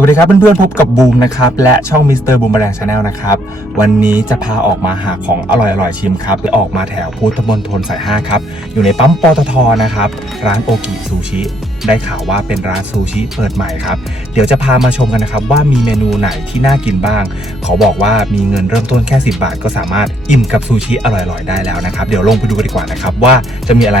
สวัสดีครับเพื่อนๆพบกับบูมนะครับและช่องมิสเตอร์บูมแบงชาแนลนะครับวันนี้จะพาออกมาหาของอร่อยๆชิมครับไปออกมาแถวพุทธมณฑลสาย 5 ครับ อยู่ในปั๊มปตทนะครับร้านโอกิซูชิได้ข่าวว่าเป็นร้านซูชิเปิดใหม่ครับเดี๋ยวจะพามาชมกันนะครับว่ามีเมนูไหนที่น่ากินบ้าง ขอบอกว่ามีเงินเริ่มต้นแค่ 10 บาท ก็สามารถอิ่มกับซูชิอร่อยๆได้แล้วนะครับเดี๋ยวลงไปดูกันดีกว่านะครับว่าจะมีอะไร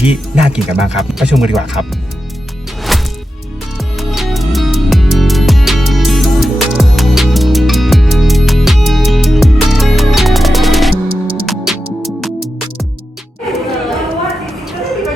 ที่น่ากินกันบ้างครับไปชมกันดีกว่าครับ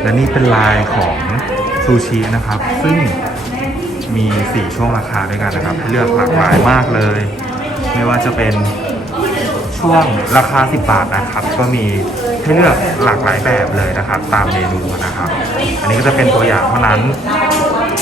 และนี่เป็นลายของซูชินะครับ ซึ่งมี 4 ช่วงราคาด้วยกันนะครับให้เลือกหลากหลายมากเลย ไม่ว่าจะเป็นช่วงราคา 10 บาทนะครับ ก็มีให้เลือกหลากหลายแบบเลยนะครับ ตามเมนูนะครับ อันนี้ก็จะเป็นตัวอย่างเท่านั้น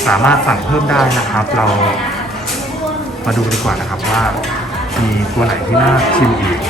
สามารถสั่งเพิ่มได้นะครับ เรามาดูดีกว่านะครับว่ามีตัวไหนที่น่าชิมอีก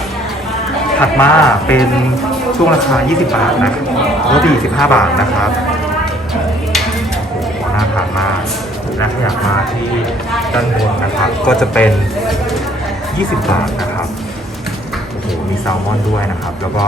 ถัดมาเป็นช่วงราคา 20 บาทนะครับปกติ15 บาทนะครับโหน่าทานมากและถ้าอยากมาที่ด้านบนนะครับ ก็จะเป็น 20 บาทนะครับโอ้โหมีแซลมอนด้วยนะครับ แล้วก็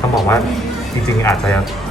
ต้องบอกว่าจริงๆอาจจะ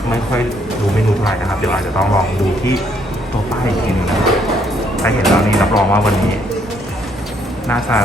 ไม่ค่อยรู้เมนูเท่าไหร่นะครับ เดี๋ยวอาจจะต้องลองดูที่ตัวป้ายอีกทีนึงนะครับถ้าเห็นแล้วนี่รับรองว่าวันนี้ น่าจะ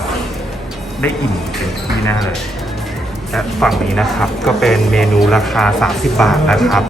ได้อิ่มเต็มที่แน่เลย และฝั่งนี้นะครับ ก็เป็นเมนูราคา 30 บาทนะครับ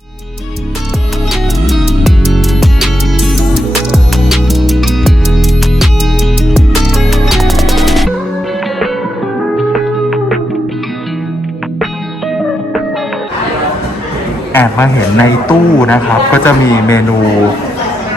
แอบมาเห็นในตู้นะครับ ก็จะมีเมนู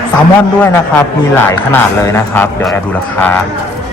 แซลมอนด้วยนะครับ มีหลายขนาดเลยนะครับ เดี๋ยวแอบดูราคา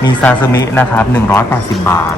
มีซาซิมินะครับ 180 บาท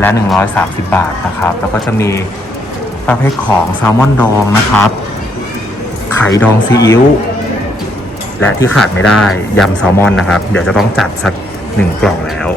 และ 130 บาทนะครับ แล้วก็จะมีประเภทของแซลมอนดองนะครับ ไข่ดองซีอิ๊วและที่ขาดไม่ได้ยำแซลมอนนะครับ เดี๋ยวจะต้องจัดสักหนึ่งกล่องแล้ว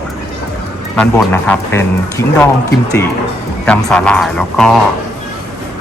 ด้านบนนะครับ เป็นคิงดองกิมจิยำสาหร่ายแล้วก็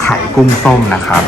ไข่กุ้งส้มนะครับ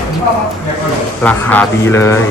ราคาดีเลย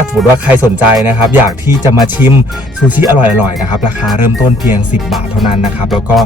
ถ้าสมมติว่าใครสนใจนะครับ อยากที่จะมาชิมซูชิอร่อยๆนะครับ ราคาเริ่มต้นเพียง 10 บาทเท่านั้นนะครับ แล้วก็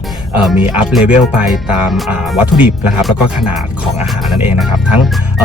มีอัพเลเวลไปตามวัตถุดิบนะครับ แล้วก็ขนาดของอาหารนั่นเองนะครับ ทั้ง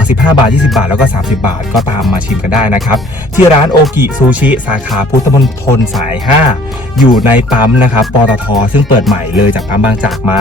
15 บาท 20 บาท แล้วก็ 30 บาท ก็ตามมาชิมกันได้นะครับ ที่ร้านโอกิซูชิสาขาพุทธมณฑลสาย 5 อยู่ในปั๊มนะครับ ปตท ซึ่งเปิดใหม่เลยจากปั๊มบางจากมา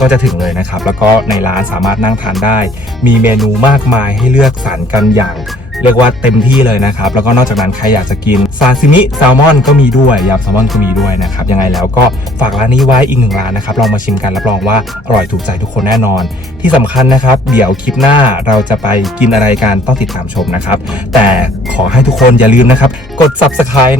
ก็จะถึงเลยนะครับ แล้วก็ในร้านสามารถนั่งทานได้ มีเมนูมากมายให้เลือกสรรกันอย่าง เรียกว่าเต็มที่เลยนะครับ แล้วก็นอกจากนั้นใครอยากจะกินซาซิมิแซลมอนก็มีด้วยยำแซลมอนก็มีด้วยนะครับ ยังไงแล้วก็ฝากร้านนี้ไว้อีกหนึ่งร้านนะครับลองมาชิมกันรับรองว่าอร่อยถูกใจทุกคนแน่นอน ที่สำคัญนะครับ เดี๋ยวคลิปหน้าเราจะไปกินอะไรกันต้องติดตามชมนะครับ แต่ขอให้ทุกคนอย่าลืมนะครับ กด subscribe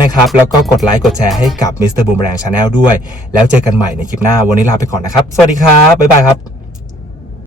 นะครับแล้วก็กดไลค์กดแชร์ให้กับ Mr. Boomerang Channel ด้วย แล้วเจอกันใหม่ในคลิปหน้าวันนี้ลาไปก่อนนะครับ สวัสดีครับบ๊ายบายครับ